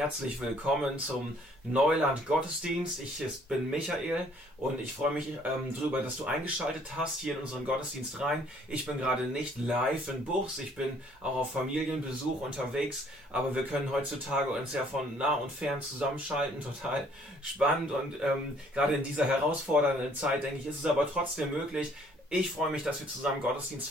herzlich willkommen zum Neuland Gottesdienst. Ich bin Michael und ich freue mich ähm, darüber, dass du eingeschaltet hast hier in unseren Gottesdienst rein. Ich bin gerade nicht live in Buchs, ich bin auch auf Familienbesuch unterwegs, aber wir können heutzutage uns ja von nah und fern zusammenschalten. Total spannend und ähm, gerade in dieser herausfordernden Zeit, denke ich, ist es aber trotzdem möglich, ich freue mich, dass wir zusammen Gottesdienst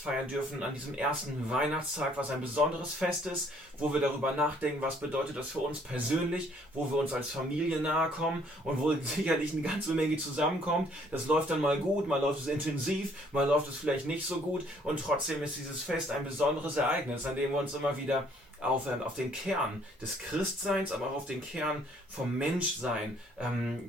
feiern dürfen an diesem ersten Weihnachtstag, was ein besonderes Fest ist, wo wir darüber nachdenken, was bedeutet das für uns persönlich, wo wir uns als Familie nahe kommen und wo sicherlich eine ganze Menge zusammenkommt. Das läuft dann mal gut, mal läuft es intensiv, mal läuft es vielleicht nicht so gut und trotzdem ist dieses Fest ein besonderes Ereignis, an dem wir uns immer wieder auf, ähm, auf den Kern des Christseins, aber auch auf den Kern vom Menschsein ähm,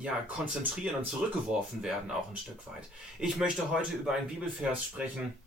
ja, konzentrieren und zurückgeworfen werden, auch ein Stück weit. Ich möchte heute über einen Bibelvers sprechen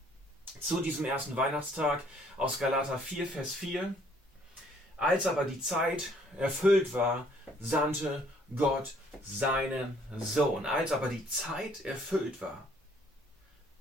zu diesem ersten Weihnachtstag aus Galater 4, Vers 4. Als aber die Zeit erfüllt war, sandte Gott seinen Sohn. Als aber die Zeit erfüllt war,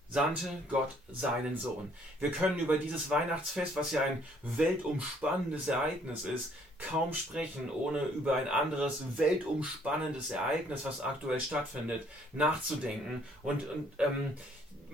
sandte Gott seinen Sohn. Wir können über dieses Weihnachtsfest, was ja ein weltumspannendes Ereignis ist, kaum sprechen, ohne über ein anderes weltumspannendes Ereignis, was aktuell stattfindet, nachzudenken. Und, und ähm,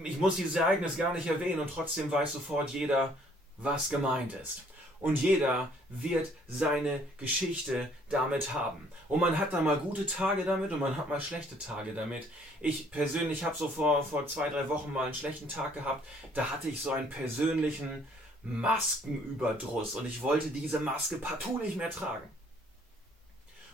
ich muss dieses Ereignis gar nicht erwähnen und trotzdem weiß sofort jeder, was gemeint ist und jeder wird seine Geschichte damit haben. Und man hat da mal gute Tage damit und man hat mal schlechte Tage damit. Ich persönlich habe so vor, vor zwei, drei Wochen mal einen schlechten Tag gehabt. Da hatte ich so einen persönlichen Maskenüberdruss und ich wollte diese Maske partout nicht mehr tragen.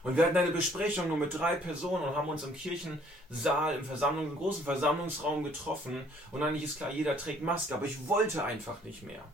Und wir hatten eine Besprechung nur mit drei Personen und haben uns im Kirchensaal, im, Versammlung, im großen Versammlungsraum getroffen. Und eigentlich ist klar, jeder trägt Maske, aber ich wollte einfach nicht mehr.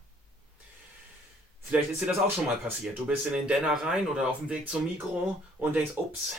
Vielleicht ist dir das auch schon mal passiert. Du bist in den Denner rein oder auf dem Weg zum Mikro und denkst, ups,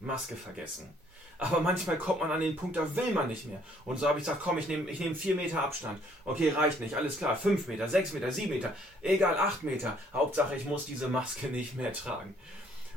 Maske vergessen. Aber manchmal kommt man an den Punkt, da will man nicht mehr. Und so habe ich gesagt, komm, ich nehme ich nehm vier Meter Abstand. Okay, reicht nicht, alles klar. Fünf Meter, sechs Meter, sieben Meter, egal, acht Meter. Hauptsache, ich muss diese Maske nicht mehr tragen.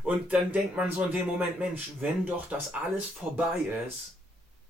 Und dann denkt man so in dem Moment, Mensch, wenn doch das alles vorbei ist,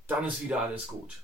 dann ist wieder alles gut.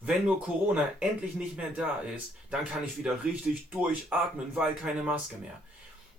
Wenn nur Corona endlich nicht mehr da ist, dann kann ich wieder richtig durchatmen, weil keine Maske mehr.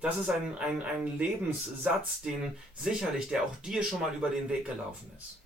Das ist ein, ein, ein Lebenssatz, den sicherlich, der auch dir schon mal über den Weg gelaufen ist.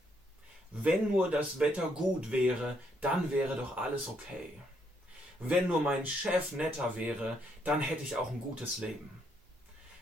Wenn nur das Wetter gut wäre, dann wäre doch alles okay. Wenn nur mein Chef netter wäre, dann hätte ich auch ein gutes Leben.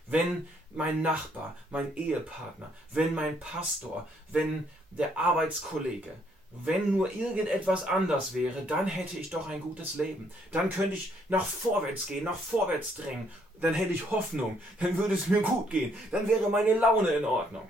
Wenn mein Nachbar, mein Ehepartner, wenn mein Pastor, wenn der Arbeitskollege, wenn nur irgendetwas anders wäre, dann hätte ich doch ein gutes Leben. Dann könnte ich nach vorwärts gehen, nach vorwärts drängen. Dann hätte ich Hoffnung. Dann würde es mir gut gehen. Dann wäre meine Laune in Ordnung.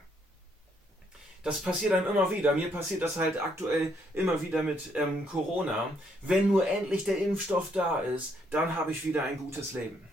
Das passiert einem immer wieder. Mir passiert das halt aktuell immer wieder mit ähm, Corona. Wenn nur endlich der Impfstoff da ist, dann habe ich wieder ein gutes Leben.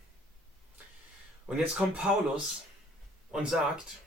Und jetzt kommt Paulus und sagt,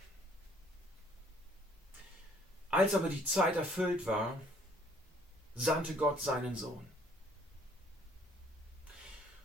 als aber die Zeit erfüllt war, sandte Gott seinen Sohn.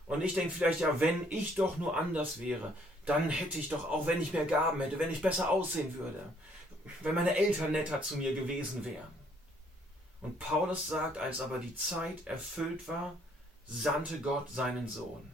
Und ich denke vielleicht, ja, wenn ich doch nur anders wäre, dann hätte ich doch, auch wenn ich mehr Gaben hätte, wenn ich besser aussehen würde, wenn meine Eltern netter zu mir gewesen wären. Und Paulus sagt, als aber die Zeit erfüllt war, sandte Gott seinen Sohn.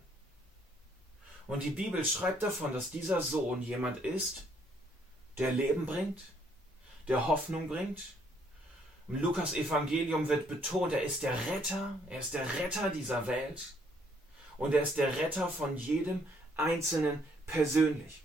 Und die Bibel schreibt davon, dass dieser Sohn jemand ist, der Leben bringt, der Hoffnung bringt, im Lukas Evangelium wird betont, er ist der Retter, er ist der Retter dieser Welt und er ist der Retter von jedem Einzelnen persönlich.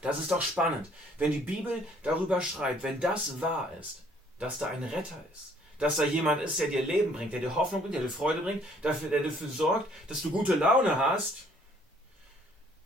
Das ist doch spannend, wenn die Bibel darüber schreibt, wenn das wahr ist, dass da ein Retter ist, dass da jemand ist, der dir Leben bringt, der dir Hoffnung bringt, der dir Freude bringt, der dafür sorgt, dass du gute Laune hast,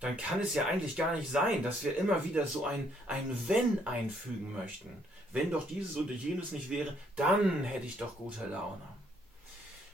dann kann es ja eigentlich gar nicht sein, dass wir immer wieder so ein, ein Wenn einfügen möchten wenn doch dieses und jenes nicht wäre, dann hätte ich doch gute Laune.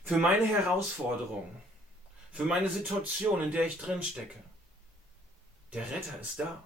Für meine Herausforderung, für meine Situation, in der ich drin stecke, der Retter ist da.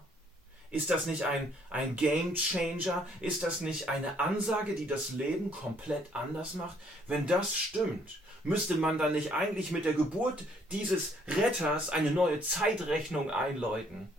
Ist das nicht ein, ein Game Changer? Ist das nicht eine Ansage, die das Leben komplett anders macht? Wenn das stimmt, müsste man dann nicht eigentlich mit der Geburt dieses Retters eine neue Zeitrechnung einläuten?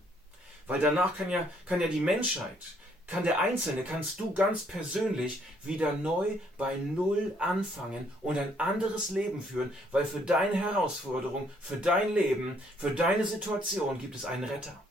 Weil danach kann ja, kann ja die Menschheit, kann der Einzelne, kannst du ganz persönlich wieder neu bei Null anfangen und ein anderes Leben führen, weil für deine Herausforderung, für dein Leben, für deine Situation gibt es einen Retter.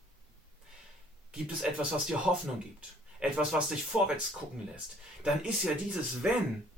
gibt es etwas, was dir Hoffnung gibt, etwas, was dich vorwärts gucken lässt, dann ist ja dieses Wenn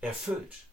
erfüllt.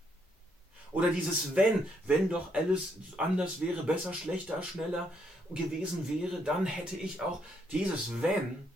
Oder dieses Wenn, wenn doch alles anders wäre, besser, schlechter, schneller gewesen wäre, dann hätte ich auch dieses Wenn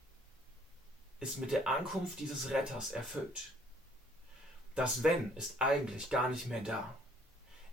ist mit der Ankunft dieses Retters erfüllt. Das Wenn ist eigentlich gar nicht mehr da.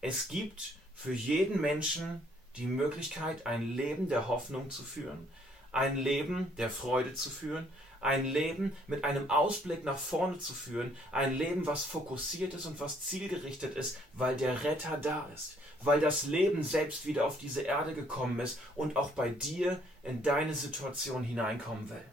Es gibt für jeden Menschen die Möglichkeit, ein Leben der Hoffnung zu führen, ein Leben der Freude zu führen, ein Leben mit einem Ausblick nach vorne zu führen, ein Leben, was fokussiert ist und was zielgerichtet ist, weil der Retter da ist, weil das Leben selbst wieder auf diese Erde gekommen ist und auch bei dir in deine Situation hineinkommen will.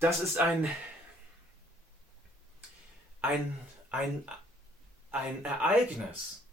Das ist ein, ein, ein, ein Ereignis,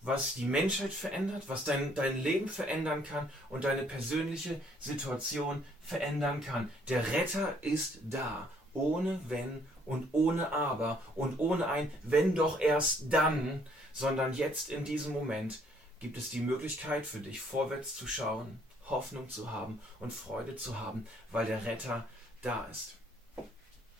was die Menschheit verändert, was dein, dein Leben verändern kann und deine persönliche Situation verändern kann. Der Retter ist da, ohne Wenn und ohne Aber und ohne ein Wenn doch erst dann, sondern jetzt in diesem Moment gibt es die Möglichkeit für dich vorwärts zu schauen, Hoffnung zu haben und Freude zu haben, weil der Retter da ist.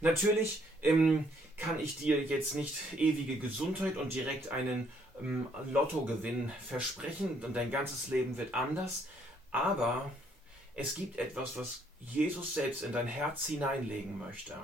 Natürlich ähm, kann ich dir jetzt nicht ewige Gesundheit und direkt einen ähm, Lottogewinn versprechen und dein ganzes Leben wird anders. Aber es gibt etwas, was Jesus selbst in dein Herz hineinlegen möchte.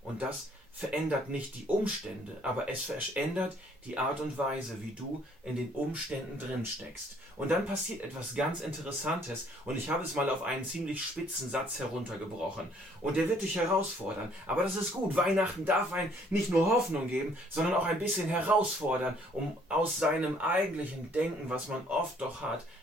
Und das verändert nicht die Umstände, aber es verändert die Art und Weise, wie du in den Umständen drin steckst. Und dann passiert etwas ganz Interessantes und ich habe es mal auf einen ziemlich spitzen Satz heruntergebrochen. Und der wird dich herausfordern. Aber das ist gut. Weihnachten darf einen nicht nur Hoffnung geben, sondern auch ein bisschen herausfordern, um aus seinem eigentlichen Denken, was man oft doch hat,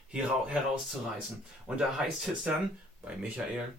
herauszureißen. Und da heißt es dann bei Michael,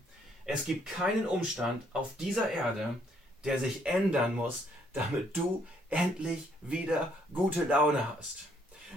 es gibt keinen Umstand auf dieser Erde, der sich ändern muss, damit du endlich wieder gute Laune hast.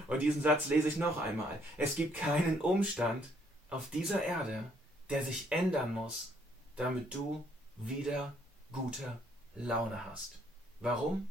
Und diesen Satz lese ich noch einmal. Es gibt keinen Umstand auf dieser Erde, der sich ändern muss, damit du wieder gute Laune hast. Warum?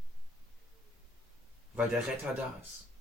Weil der Retter da ist.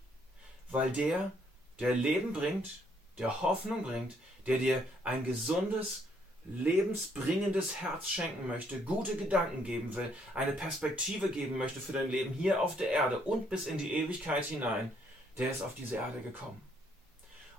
Weil der, der Leben bringt, der Hoffnung bringt, der dir ein gesundes, lebensbringendes Herz schenken möchte, gute Gedanken geben will, eine Perspektive geben möchte für dein Leben hier auf der Erde und bis in die Ewigkeit hinein, der ist auf diese Erde gekommen.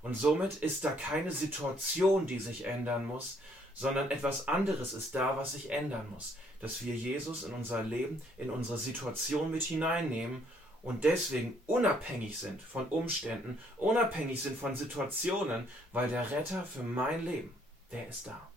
Und somit ist da keine Situation, die sich ändern muss, sondern etwas anderes ist da, was sich ändern muss. Dass wir Jesus in unser Leben, in unsere Situation mit hineinnehmen und deswegen unabhängig sind von Umständen, unabhängig sind von Situationen, weil der Retter für mein Leben, der ist da.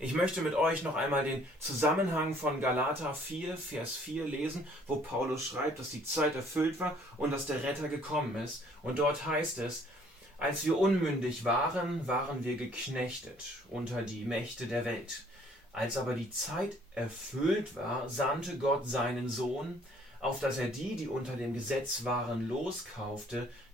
Ich möchte mit euch noch einmal den Zusammenhang von Galater 4, Vers 4 lesen, wo Paulus schreibt, dass die Zeit erfüllt war und dass der Retter gekommen ist. Und dort heißt es, als wir unmündig waren, waren wir geknechtet unter die Mächte der Welt. Als aber die Zeit erfüllt war, sandte Gott seinen Sohn, auf dass er die, die unter dem Gesetz waren, loskaufte,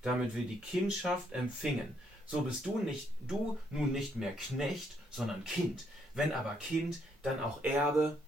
damit wir die Kindschaft empfingen. So bist du nicht, du nun nicht mehr Knecht, sondern Kind wenn aber Kind, dann auch Erbe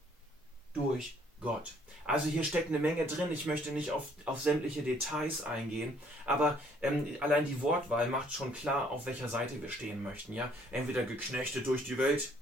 durch Gott. Also hier steckt eine Menge drin. Ich möchte nicht auf, auf sämtliche Details eingehen, aber ähm, allein die Wortwahl macht schon klar, auf welcher Seite wir stehen möchten. Ja, entweder geknechtet durch die Welt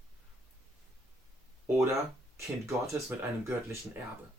oder Kind Gottes mit einem göttlichen Erbe.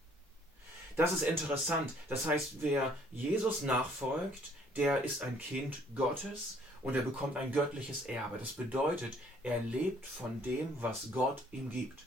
Das ist interessant. Das heißt, wer Jesus nachfolgt, der ist ein Kind Gottes und er bekommt ein göttliches Erbe. Das bedeutet, er lebt von dem, was Gott ihm gibt.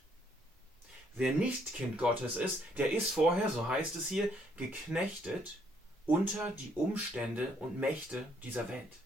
Wer nicht Kind Gottes ist, der ist vorher, so heißt es hier, geknechtet unter die Umstände und Mächte dieser Welt.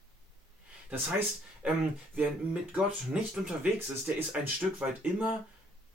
Das heißt, ähm, wer mit Gott nicht unterwegs ist, der ist ein Stück weit immer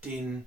den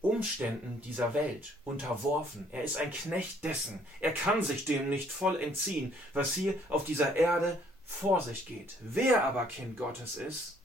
Umständen dieser Welt unterworfen. Er ist ein Knecht dessen. Er kann sich dem nicht voll entziehen, was hier auf dieser Erde vor sich geht. Wer aber Kind Gottes ist,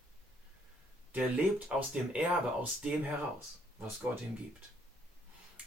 der lebt aus dem Erbe, aus dem heraus, was Gott ihm gibt.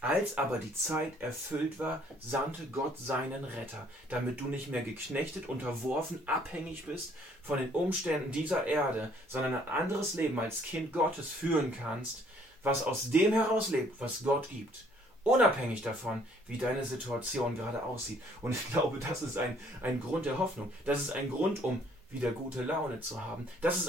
Als aber die Zeit erfüllt war, sandte Gott seinen Retter, damit du nicht mehr geknechtet, unterworfen, abhängig bist von den Umständen dieser Erde, sondern ein anderes Leben als Kind Gottes führen kannst, was aus dem heraus lebt, was Gott gibt unabhängig davon, wie deine Situation gerade aussieht. Und ich glaube, das ist ein, ein Grund der Hoffnung. Das ist ein Grund, um wieder gute Laune zu haben. Das ist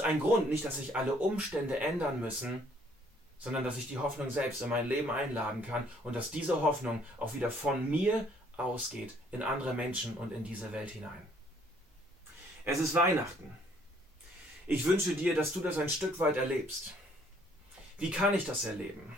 ein Grund, nicht, dass sich alle Umstände ändern müssen, sondern dass ich die Hoffnung selbst in mein Leben einladen kann und dass diese Hoffnung auch wieder von mir ausgeht in andere Menschen und in diese Welt hinein. Es ist Weihnachten. Ich wünsche dir, dass du das ein Stück weit erlebst. Wie kann ich das erleben?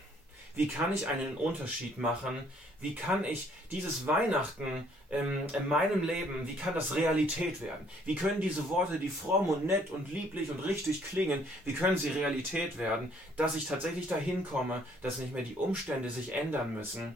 Wie kann ich einen Unterschied machen? Wie kann ich dieses Weihnachten ähm, in meinem Leben, wie kann das Realität werden? Wie können diese Worte, die fromm und nett und lieblich und richtig klingen, wie können sie Realität werden, dass ich tatsächlich dahin komme, dass nicht mehr die Umstände sich ändern müssen,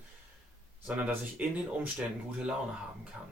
sondern dass ich in den Umständen gute Laune haben kann?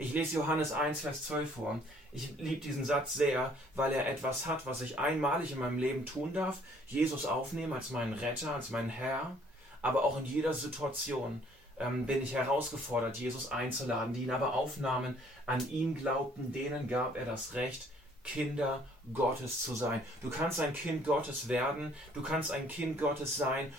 Ich lese Johannes 1, Vers 12 vor. Ich liebe diesen Satz sehr, weil er etwas hat, was ich einmalig in meinem Leben tun darf. Jesus aufnehmen als meinen Retter, als meinen Herr, aber auch in jeder Situation ähm, bin ich herausgefordert, Jesus einzuladen, die ihn aber aufnahmen, an ihn glaubten, denen gab er das Recht, Kinder Gottes zu sein. Du kannst ein Kind Gottes werden, du kannst ein Kind Gottes sein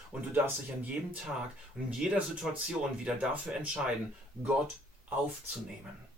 und du darfst dich an jedem Tag und in jeder Situation wieder dafür entscheiden, Gott aufzunehmen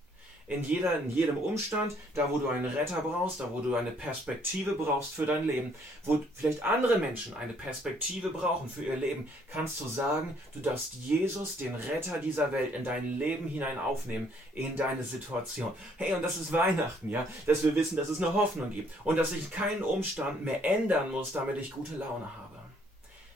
in, jeder, in jedem Umstand, da wo du einen Retter brauchst, da wo du eine Perspektive brauchst für dein Leben, wo vielleicht andere Menschen eine Perspektive brauchen für ihr Leben, kannst du sagen, du darfst Jesus, den Retter dieser Welt, in dein Leben hinein aufnehmen, in deine Situation. Hey, und das ist Weihnachten, ja, dass wir wissen, dass es eine Hoffnung gibt und dass ich keinen Umstand mehr ändern muss, damit ich gute Laune habe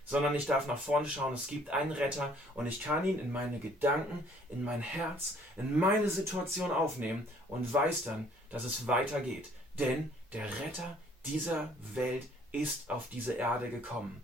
sondern ich darf nach vorne schauen. Es gibt einen Retter und ich kann ihn in meine Gedanken, in mein Herz, in meine Situation aufnehmen und weiß dann, dass es weitergeht. Denn der Retter dieser Welt ist auf diese Erde gekommen.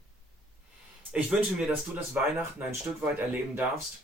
Ich wünsche mir, dass du das Weihnachten ein Stück weit erleben darfst,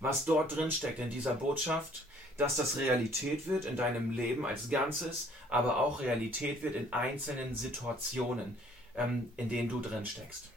was dort drin steckt in dieser Botschaft, dass das Realität wird in deinem Leben als Ganzes, aber auch Realität wird in einzelnen Situationen, ähm, in denen du drin steckst.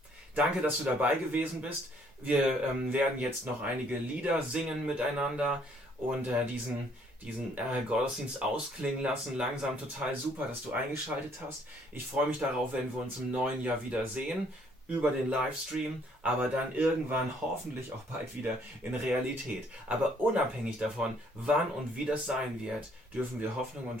Danke, dass du dabei gewesen bist. Wir ähm, werden jetzt noch einige Lieder singen miteinander und äh, diesen, diesen äh, Gottesdienst ausklingen lassen. Langsam total super, dass du eingeschaltet hast. Ich freue mich darauf, wenn wir uns im neuen Jahr wieder sehen über den Livestream, aber dann irgendwann hoffentlich auch bald wieder in Realität. Aber unabhängig davon, wann und wie das sein wird, dürfen wir Hoffnung und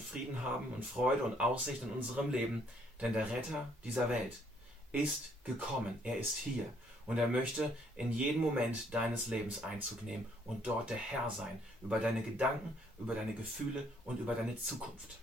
Frieden haben und Freude und Aussicht in unserem Leben, denn der Retter dieser Welt ist gekommen, er ist hier und er möchte in jedem Moment deines Lebens Einzug nehmen und dort der Herr sein über deine Gedanken, über deine Gefühle und über deine Zukunft.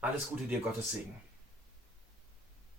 Alles Gute dir, Gottes Segen.